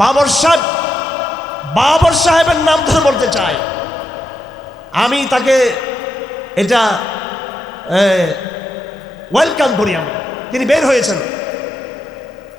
বাবর সাহেব, বাবর সাহেবের নাম ধরে বলতে চাই। আমি তাকে এটা ওয়েলকাম করি আমি। তিনি বের হয়েছেন।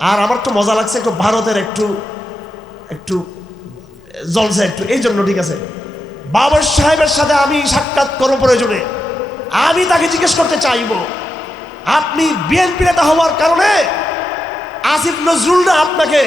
আর আমার তো মজা লাগছে একটু ভারতের একটু একটু জলসা একটু, এই জন্য ঠিক আছে। বাবর সাহেবের সাথে আমি সাক্ষাৎ করব প্রয়োজনে। আমি তাকে জিজ্ঞেস করতে চাইব, আপনি বিএনপি নেতা হওয়ার কারণে আসিফ নজরুল না আপনাকে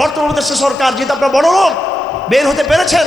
বর্তমান দেশের সরকার যেহেতু আপনার বড় লোক, বের হতে পেরেছেন,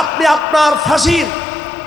আপনি আপনার ফাঁসির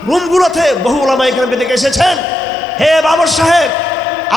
রুমগুলোতে বহু ওলামা এখানে বেঁধে এসেছেন। হে বাবর সাহেব,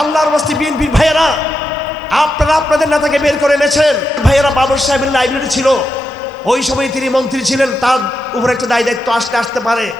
আল্লাহর বস্তি বিএনপির ভাইয়েরা, আপনারা আপনাদের নেতাকে বের করে এনেছেন। ভাইয়েরা, বাবর সাহেবের লাইব্রেরি ছিল। ওই সময় তিনি মন্ত্রী ছিলেন, তার উপর একটা দায় দায়িত্ব আসতে আসতে পারে।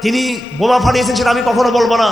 তিনি বোমা ফাটিয়েছেন সেটা আমি কখনো বলব না।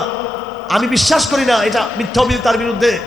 আমি বিশ্বাস করি না, এটা মিথ্যা তার বিরুদ্ধে।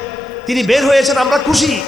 তিনি বের হয়েছেন, আমরা খুশি।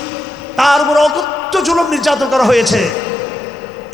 তার উপর অকথ্য জুলুম নির্যাতন করা হয়েছে।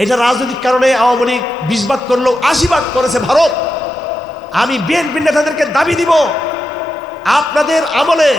এটা রাজনৈতিক কারণে আওয়ামী লীগ বিশ ভাগ করলেও আশি ভাগ করেছে ভারত। আমি বিএনপি নেতাদেরকে দাবি দিব, আপনাদের আমলে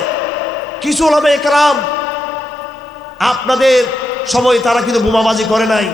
কিছু ওলামে একরাম আপনাদের সময় তারা কিন্তু বোমাবাজি করে নাই।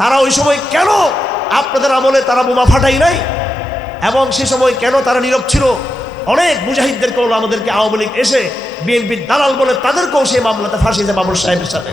তারা ওই সময় কেন আপনাদের আমলে তারা বোমা ফাটাই নাই? এবং সে সময় কেন তারা নীরব ছিল? অনেক মুজাহিদদেরকে হলো আমাদেরকে আওয়ামী লীগ এসে বিএনপির দালাল বলে তাদেরকেও সেই মামলাতে ফাঁসিয়েছে বাবর সাহেবের সাথে।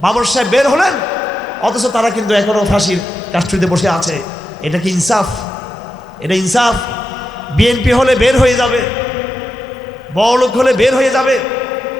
বাবর সাহেব বের হলেন। অথচ তারা কিন্তু এখনও ফাঁসির কাস্টডিতে বসে আছে। এটা কি ইনসাফ? এটা ইনসাফ। বিএনপি হলে বের হয়ে যাবে। বড়লোক হলে বের হয়ে যাবে।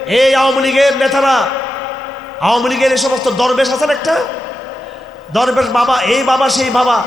এই আওয়ামী লীগের নেতারা, আওয়ামী লীগের এই সমস্ত দরবেশ আছেন একটা? দরবেশ বাবা, এই বাবা, সেই বাবা।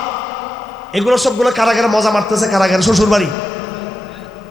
এগুলো সবগুলো কারাগারে মজা মারতেছে কারাগারে শ্বশুর বাড়ি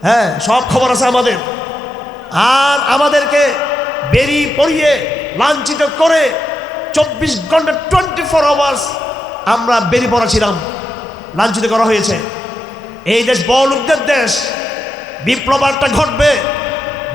হ্যাঁ সব খবর আছে আমাদের। আর আমাদেরকে বেরিয়ে পড়িয়ে লাঞ্ছিত করে চব্বিশ ঘণ্টা টোয়েন্টি ফোর আওয়ার্স আমরা বেরিয়ে পড়া ছিলাম লাঞ্ছিত করা হয়েছে। এই দেশ বড়লোকদের দেশ। বিপ্লব একটা ঘটবে।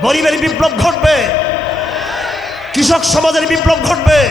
গরিবের বিপ্লব ঘটবে। কৃষক সমাজের বিপ্লব ঘটবে।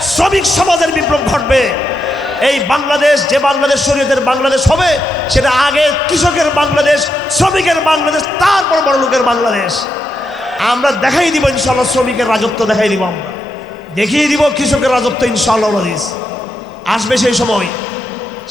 শ্রমিক সমাজের বিপ্লব ঘটবে। এই বাংলাদেশ, যে বাংলাদেশ শরীয়তের বাংলাদেশ হবে, সেটা আগে কৃষকের বাংলাদেশ, শ্রমিকের বাংলাদেশ, তারপর বড় লোকের বাংলাদেশ। আমরা দেখাই দিব ইনশাল্লাহ শ্রমিকের রাজত্ব, দেখাই দিব আমরা। দেখিয়ে দিব কৃষকের রাজত্ব ইনশাল্লাহ আসবে সেই সময়।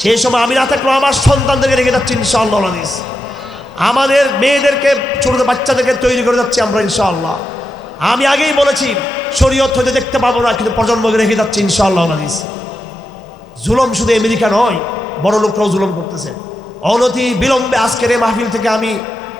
সেই সময় আমি না থাকলেও আমার সন্তানদেরকে রেখে যাচ্ছি ইনশাআল্লাহ আমাদের মেয়েদেরকে, ছোট বাচ্চাদেরকে তৈরি করে যাচ্ছি আমরা ইনশাআল্লাহ। আমি আগেই বলেছি, শরীয়ত হতে দেখতে পাবো না, কিন্তু প্রজন্মকে রেখে যাচ্ছি ইনশাআল্লাহ জুলম শুধু আমেরিকা নয়, বড় লোকরাও জুলম করতেছে। অনতি বিলম্বে আজকের এই মাহফিল থেকে আমি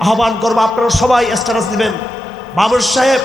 আহ্বান করব, আপনারা সবাই স্ট্যাটাস দিবেন। বাবর সাহেব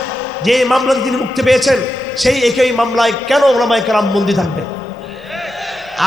যে মামলাতে তিনি মুক্তি পেয়েছেন, সেই একই মামলায় কেন ওলামাই কালাম বন্দি থাকবে?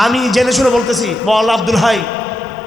আমি জেনে শুনে বলতেছি মৌলা আব্দুল হাই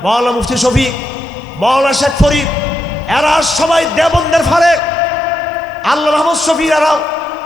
মৌলা মুফতি শফিক মৌলা শেখ ফরিদ, এরা সবাই দেবন্দের ফারেক আল্লাহ আহমদ শফির এরাও।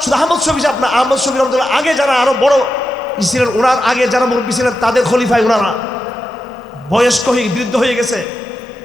শুধু আহমদ শফি আপনার আহমদ শফির রহমতুল্লাহ আগে যারা আরও বড় ছিলেন ওনার আগে যারা মুরব্বী ছিলেন, তাদের খলিফাই ওনারা বয়স্ক হয়ে, বৃদ্ধ হয়ে গেছে,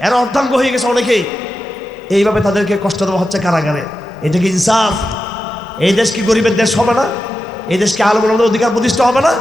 এরা অর্ধাঙ্গ হয়ে গেছে অনেকেই। এইভাবে তাদেরকে কষ্ট দেওয়া হচ্ছে কারাগারে। এটা কি ইনসাফ, এই দেশ কি গরিবের দেশ হবে না, এই দেশ কি আলম আলমের অধিকার প্রতিষ্ঠা হবে না।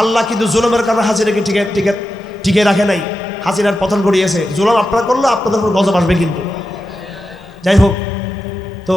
আল্লাহ কিন্তু জুলমের কারণে হাসিনাকে টিকে টিকে টিকে রাখে নাই। হাসিনার পতন ঘটিয়েছে। জুলম আপনারা করলে আপনাদের উপর গজব আসবে কিন্তু। যাই হোক, তো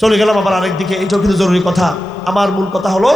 চলে গেলাম আবার আরেক দিকে। এটাও কিন্তু জরুরি কথা। আমার মূল কথা হলো,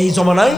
এই জমানায়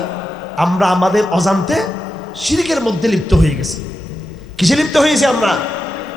আমরা আমাদের অজান্তে সিরিকের মধ্যে লিপ্ত হয়ে গেছি। কিসে লিপ্ত হয়েছি আমরা?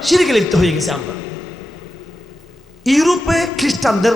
সিরিকে লিপ্ত হয়ে গেছি আমরা। ইউরোপে খ্রিস্টানদের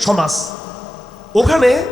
সমাজ। ওখানে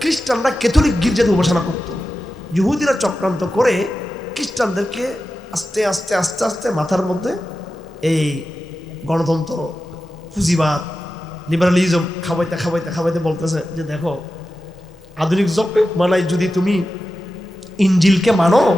খ্রিস্টানরা ক্যাথলিক গির্জাতে উপাসনা করত। ইহুদিরা চক্রান্ত করে খ্রিস্টানদেরকে আস্তে আস্তে আস্তে আস্তে মাথার মধ্যে এই গণতন্ত্র, পুঁজিবাদ লিবারালিজম খাবাইতে খাবাইতে খাবাইতে বলতেছে যে, দেখো, আধুনিক জগতে মানে যদি তুমি ইঞ্জিলকে মানো,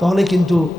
তাহলে কিন্তু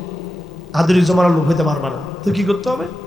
আধুনিক জমানার লোক হইতে পারবে না। তো কী করতে হবে?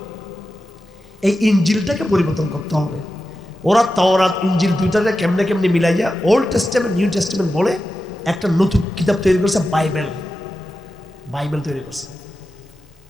এই ইঞ্জিলটাকে পরিবর্তন করতে হবে। ওরা তাওরাত ইঞ্জিল দুইটাকে কেমনে কেমনে মিলাইয়া ওল্ড টেস্টমেন্ট নিউ টেস্টমেন্ট বলে একটা নতুন কিতাব তৈরি করছে, বাইবেল। বাইবেল তৈরি করছে।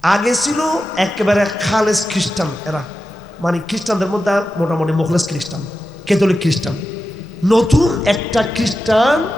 আগে ছিল একেবারে খালেস খ্রিস্টান এরা। মানে খ্রিস্টানদের মধ্যে মোটামুটি মোখলেস খ্রিস্টান, ক্যাথলিক খ্রিস্টান। নতুন একটা খ্রিস্টান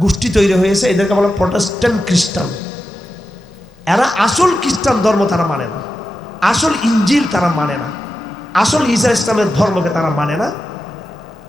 গোষ্ঠী তৈরি হয়েছে, এদেরকে বলা প্রটেস্ট্যান্ট খ্রিস্টান। এরা আসল খ্রিস্টান ধর্ম তারা মানে না। আসল ইঞ্জিল তারা মানে না। আসল ঈসা ইসলামের ধর্মকে তারা মানে না।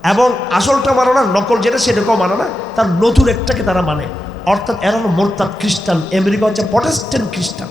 এবং আসলটা মানে না, নকল যেটা সেটাকেও মানে না, তার নতুন একটাকে তারা মানে। অর্থাৎ এরা হলো মোরতাদ খ্রিস্টান, আমেরিকা হচ্ছে প্রটেস্ট্যান্ট খ্রিস্টান।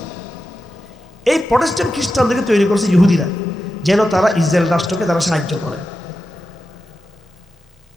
এই প্রটেস্ট্যান্ট খ্রিস্টানদেরকে তৈরি করেছে ইহুদিরা, যেন তারা ইসরায়েল রাষ্ট্রকে তারা সাহায্য করে।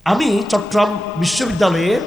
আমি চট্টগ্রাম বিশ্ববিদ্যালয়ের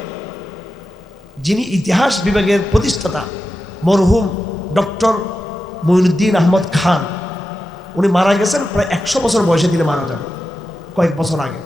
যিনি ইতিহাস বিভাগের প্রতিষ্ঠাতা, মরহুম ডক্টর মঈনুদ্দিন আহমদ খান। উনি মারা গেছেন প্রায় একশো বছর বয়সে তিনি মারা যান, কয়েক বছর আগে।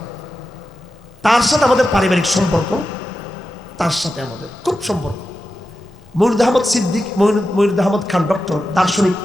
তার সাথে আমাদের পারিবারিক সম্পর্ক, তার সাথে আমাদের খুব সম্পর্ক। মঈনুদ আহমদ সিদ্দিক মঈনুদ আহমদ খান ডক্টর, দার্শনিক,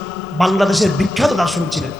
বাংলাদেশের বিখ্যাত দার্শনিক ছিলেন।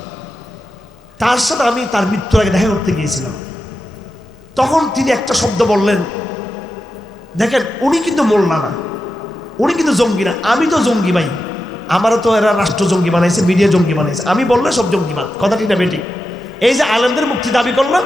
তার সাথে আমি তার মৃত্যুর আগে দেখা করতে গিয়েছিলাম। তখন তিনি একটা শব্দ বললেন, দেখেন, উনি কিন্তু মোল্লা না, উনি কিন্তু জঙ্গি না, আমি তো জঙ্গি ভাই। আমারও তো এরা রাষ্ট্র জঙ্গি বানাইছে, মিডিয়া জঙ্গি বানাইছে। আমি বললে সব জঙ্গিবাদ কথাটি না বেটি? এই যে আলেমদের মুক্তি দাবি করলাম,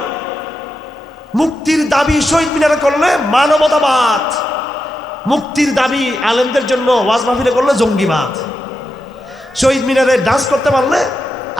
মুক্তির দাবি শহীদ মিনারে করলে মানবতাবাদ। মুক্তির দাবি আলেমদের জন্য ওয়াজ মাহফিলে করলে জঙ্গিবাদ। শহীদ মিনারে ডান্স করতে পারলে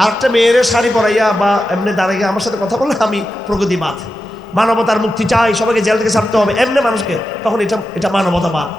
আরেকটা মেয়ের শাড়ি পরাইয়া বা এমনি দাঁড়াইয়া আমার সাথে কথা বললে আমি প্রগতিবাদ। মানবতার মুক্তি চাই, সবাইকে জেল থেকে ছাড়তে হবে। এমনি মানুষকে, তখন এটা এটা মানবতাবাদ।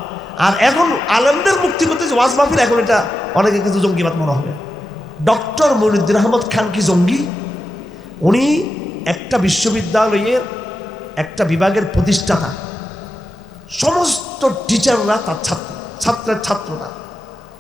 আর এখন আলেমদের মুক্তি করতে ওয়াজ মাহফিল, এখন এটা অনেকে কিছু জঙ্গিবাদ মনে হবে ডক্টর মনিউদ্দিন আহমদ খান কি জঙ্গি? উনি একটা বিশ্ববিদ্যালয়ের একটা বিভাগের প্রতিষ্ঠাতা। সমস্ত টিচাররা তার ছাত্র, ছাত্রের ছাত্ররা।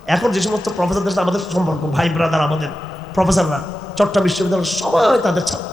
এখন যে সমস্ত প্রফেসরদের সাথে আমাদের সম্পর্ক, ভাই ব্রাদার আমাদের প্রফেসররা চট্টগ্রাম বিশ্ববিদ্যালয়ের সবাই তাদের ছাত্র।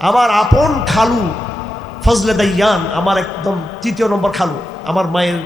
আমার আপন খালু ফজলে দাইয়ান, আমার একদম তৃতীয় নম্বর খালু, আমার মায়ের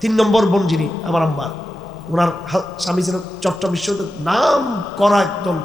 তিন নম্বর বোন যিনি, আমার আম্মা। ওনার স্বামী ছিলেন চট্টগ্রাম বিশ্ববিদ্যালয়ের নাম করা একদম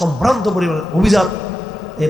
সম্ভ্রান্ত পরিবারের অভিজাত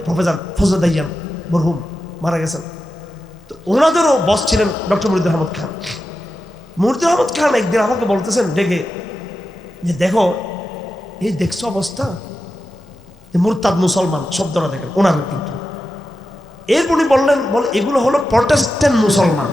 প্রফেসর ফজলে দাইয়ান মরহুম মারা গেছেন। তো ওনাদেরও বস ছিলেন ডক্টর মরিদুর আহমদ খান। মরিদুর আহমদ খান একদিন আমাকে বলতেছেন ডেকে যে, দেখো, এই দেখছ অবস্থা? মুরতাদ মুসলমান, শব্দটা দেখেন ওনার কিন্তু। এরপর বললেন, বলে, এগুলো হলো প্রটেস্ট্যান্ট মুসলমান।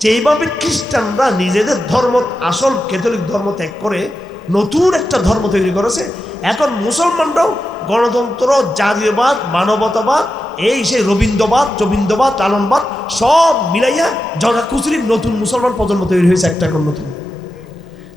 যে এইভাবে খ্রিস্টানরা নিজেদের ধর্ম, আসল ক্যাথলিক ধর্ম ত্যাগ করে, নতুন একটা ধর্ম তৈরি করেছে, এখন মুসলমানরাও গণতন্ত্র, জাতীয়বাদ, মানবতাবাদ, এই সেই রবীন্দ্রবাদ রবীন্দ্রবাদ লালনবাদ সব মিলাইয়া জগা খুচরির নতুন মুসলমান প্রজন্ম তৈরি হয়েছে একটা এখন নতুন।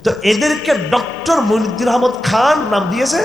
তো এদেরকে ডক্টর মইনুদ্দিন আহমদ খান নাম দিয়েছে,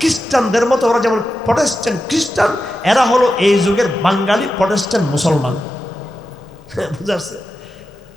খ্রিস্টানদের মতো ওরা যেমন প্রটেস্ট্যান্ট খ্রিস্টান, এরা হলো এই যুগের বাঙালি প্রটেস্ট্যান্ট মুসলমান। বুঝাচ্ছে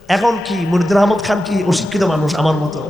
এখন কি মনিদুর আহমদ খান কি অশিক্ষিত মানুষ আমার মতো?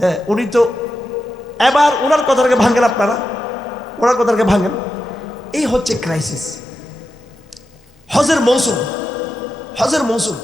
হ্যাঁ উনি তো এবার ওনার কথাটাকে ভাঙেন আপনারা? ওনার কথাটাকে ভাঙেন। এই হচ্ছে ক্রাইসিস হজের মৌসুম। হজের মৌসুম।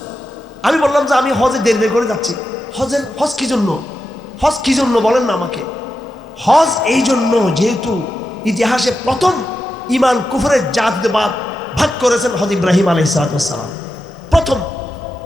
আমি বললাম যে আমি হজে দেরি দেরি করে যাচ্ছি। হজের, হজ কি জন্য? হজ কি জন্য বলেন না আমাকে। হজ এই জন্য যেহেতু ইতিহাসে প্রথম ইমান কুফরের জাতবাদ ভাগ করেছেন হজ ইব্রাহিম আলহিসাম প্রথম।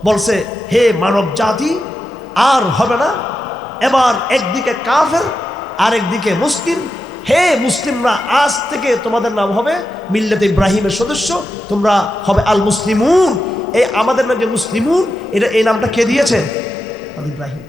বলছে, হে মানব জাতি আর হবে না। এবার একদিকে কাফের আর একদিকে মুসলিম। হে মুসলিমরা, আজ থেকে তোমাদের নাম হবে মিল্লাত ইব্রাহিমের সদস্য। তোমরা হবে আল মুসলিমুন এই আমাদের নাম যে মুসলিমুন, এটা এই নামটা কে দিয়েছে? আল ইব্রাহিম।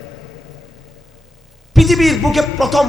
পৃথিবীর বুকে প্রথম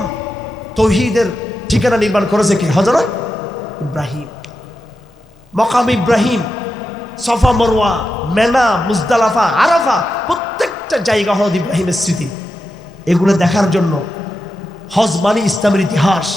তৌহিদের ঠিকানা নির্মাণ করেছে কে? হজরত ইব্রাহিম। মকাম ইব্রাহিম। সফা, মরওয়া, মেনা, মুজদালাফা, আরাফা, প্রত্যেকটা জায়গা হজ ইব্রাহিমের স্মৃতি। এগুলো দেখার জন্য হজ মানে ইসলামের ইতিহাস,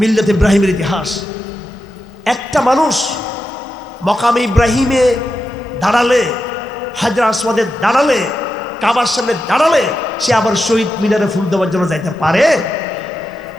মিল্লাত ইব্রাহিমের ইতিহাস। একটা মানুষ মকামে ইব্রাহিমে দাঁড়ালে হাজরা আসমাদের দাঁড়ালে, কাবার সামনে দাঁড়ালে, সে আবার শহীদ মিনারে ফুল দেওয়ার জন্য যাইতে পারে।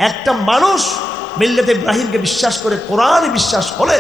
একটা মানুষ মিল্লাত ইব্রাহিমকে বিশ্বাস করে, কোরআন বিশ্বাস হলে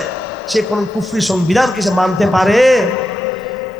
সে কোন কুফরি সংবিধানকে সে মানতে পারে।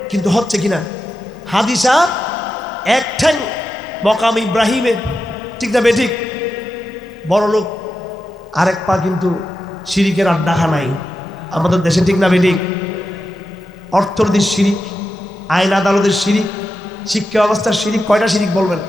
কিন্তু হচ্ছে কিনা? হাদিসা এক ঠ্যাং মকাম ইব্রাহিমে ঠিক না বেঠিক বড় লোক, আরেক পা কিন্তু শিরিকের আড্ডাখা নাই। আমাদের দেশে ঠিক না বেঠিক অর্থনীতির শিরিক, আইন আদালতের শিরিক, শিক্ষা ব্যবস্থার শিরিক, কয়টা শিরিক বলবেন?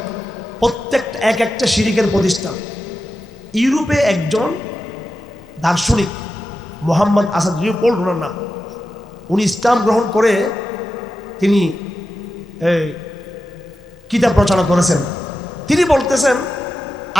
প্রত্যেকটা এক একটা শিরিকের প্রতিষ্ঠান। ইউরোপে একজন দার্শনিক মোহাম্মদ আসাদ লিওপোল্ড ওনার নাম। উনি ইসলাম গ্রহণ করে তিনি এই, কিতাব রচনা করেছেন। তিনি বলতেছেন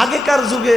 আগেকার যুগে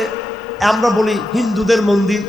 আমরা বলি হিন্দুদের মন্দির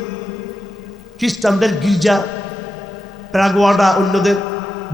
খ্রিস্টানদের গির্জা প্রাগোয়াডা অন্যদের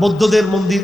বৌদ্ধদের মন্দির।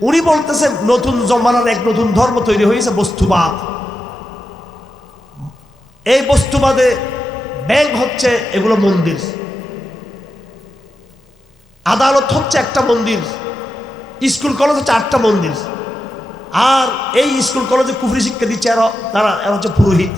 উনি বলতেছেন নতুন জমানার এক নতুন ধর্ম তৈরি হয়েছে বস্তুবাদ। এই বস্তুবাদে ব্যাংক হচ্ছে এগুলো মন্দির। আদালত হচ্ছে একটা মন্দির, স্কুল কলেজ হচ্ছে আটটা মন্দির। আর এই স্কুল কলেজে কুফরি শিক্ষা দিচ্ছে এরা, তারা, এরা হচ্ছে পুরোহিত।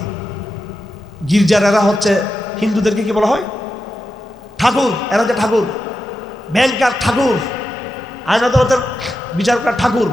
গির্জার এরা হচ্ছে হিন্দুদেরকে কি বলা হয়? ঠাকুর, এরা হচ্ছে ঠাকুর। ব্যাংকার ঠাকুর, আইন আদালতের বিচার করার ঠাকুর।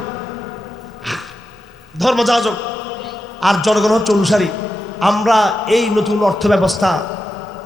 ধর্মযাজক। আর জনগণ হচ্ছে অনুসারী। আমরা এই নতুন অর্থ ব্যবস্থা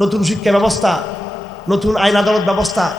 নতুন শিক্ষা ব্যবস্থা, নতুন আইন আদালত ব্যবস্থা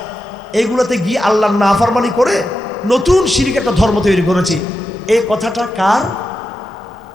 এইগুলোতে গিয়ে আল্লাহর নাফরমানি করে নতুন সিরিক একটা ধর্ম তৈরি করেছি। এই কথাটা কার?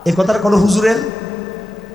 এ কথার কোনো হুজুরের?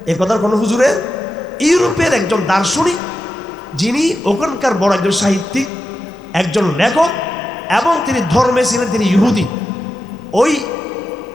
এ কথার কোনো হুজুরের? ইউরোপের একজন দার্শনিক, যিনি ওখানকার বড় একজন সাহিত্যিক, একজন লেখক, এবং তিনি ধর্মে ছিলেন, তিনি ইহুদি। ওই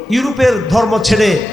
ইউরোপের ধর্ম ছেড়ে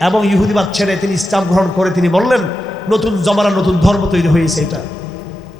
এবং ইহুদিবাদ ছেড়ে তিনি ইসলাম গ্রহণ করে তিনি বললেন, নতুন জমানার নতুন ধর্ম তৈরি হয়েছে এটা।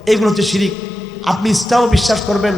এইগুলো হচ্ছে শিরিক। আপনি ইসলামও বিশ্বাস করবেন,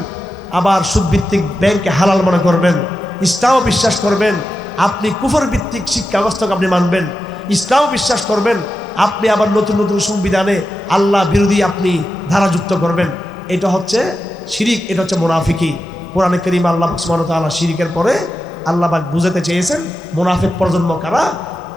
আবার সুদভিত্তিক ব্যাংকে হালাল মনে করবেন। ইসলামও বিশ্বাস করবেন, আপনি কুফর ভিত্তিক শিক্ষা ব্যবস্থাকে আপনি মানবেন। ইসলামও বিশ্বাস করবেন, আপনি আবার নতুন নতুন সংবিধানে আল্লাহ বিরোধী আপনি ধারাযুক্ত করবেন। এটা হচ্ছে শিরিক, এটা হচ্ছে মোনাফিকি। কোরআনে করিম আল্লাহ ওয়া তাআলা শিরিকের পরে আল্লাহ পাক বুঝাতে চেয়েছেন, মোনাফিক প্রজন্ম কারা?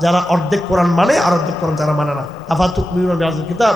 যারা অর্ধেক কোরআন মানে আর অর্ধেক কোরআন যারা মানে না। আফাতুক মিউনা কিতাব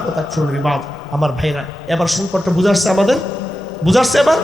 বিবাদ আমার ভাইরা। এবার সংকটটা বুঝাচ্ছে আমাদের? বুঝাচ্ছে এবার?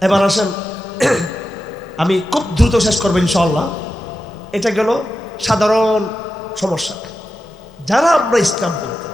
এবার আসেন। আমি খুব দ্রুত শেষ করব ইনশাল্লাহ এটা গেল সাধারণ সমস্যা। যারা আমরা ইসলাম করতে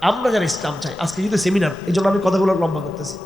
আমরা যারা ইসলাম চাই, আজকে যেহেতু সেমিনার এই জন্য আমি কথাগুলো লম্বা করতেছি।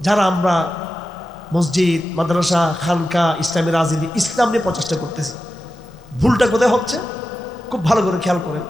যারা আমরা মসজিদ, মাদ্রাসা, খানকা, ইসলামী রাজনীতি, ইসলাম নিয়ে প্রচেষ্টা করতেছি, ভুলটা কোথায় হচ্ছে? খুব ভালো করে খেয়াল করেন।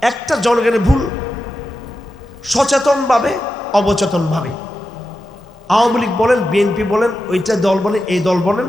একটা জনগণের ভুল সচেতনভাবে, অবচেতনভাবে। আওয়ামী লীগ বলেন, বিএনপি বলেন ওইটা দল বলেন এই দল বলেন,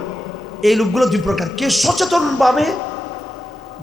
এই লোকগুলো দুই প্রকার। কে সচেতনভাবে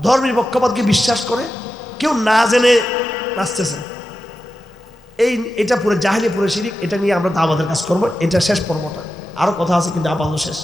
ধর্মের পক্ষপাতকে বিশ্বাস করে, কেউ না জেনে নাচতেছে। এই, এটা পুরো জাহিলি পুরো শিরিক, এটা নিয়ে আমরা দাওয়াতের কাজ করব, এটা শেষ পর্বটা। আরও কথা আছে, কিন্তু আপাতত শেষ।